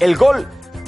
El gol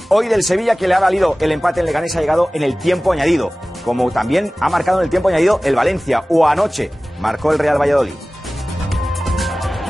hoy del Sevilla que le ha valido el empate en Leganés ha llegado en el tiempo añadido, como también ha marcado en el tiempo añadido el Valencia o anoche marcó el Real Valladolid.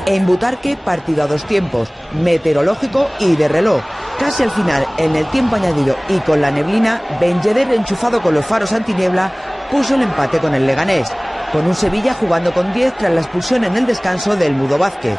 En Butarque, partido a dos tiempos, meteorológico y de reloj. Casi al final, en el tiempo añadido y con la neblina, Ben Yedder, enchufado con los faros antiniebla, puso el empate con el Leganés, con un Sevilla jugando con 10 tras la expulsión en el descanso del Mudo Vázquez.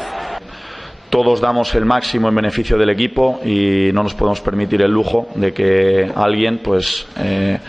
Todos damos el máximo en beneficio del equipo y no nos podemos permitir el lujo de que alguien pues eh,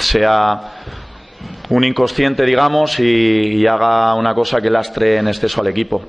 sea un inconsciente, digamos, y, y haga una cosa que lastre en exceso al equipo.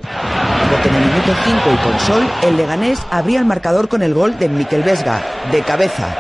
Porque en el minuto 5 y con sol, el Leganés abría el marcador con el gol de Miquel Vesga, de cabeza.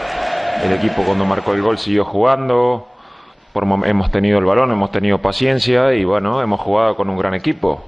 El equipo cuando marcó el gol siguió jugando, por hemos tenido el balón, hemos tenido paciencia y bueno, hemos jugado con un gran equipo.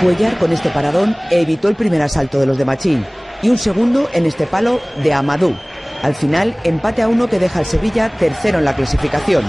Cuellar con este paradón evitó el primer asalto de los de Machín y un segundo en este palo de Amadou. Al final, empate a uno que deja al Sevilla tercero en la clasificación.